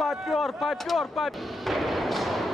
попер, попер, попер.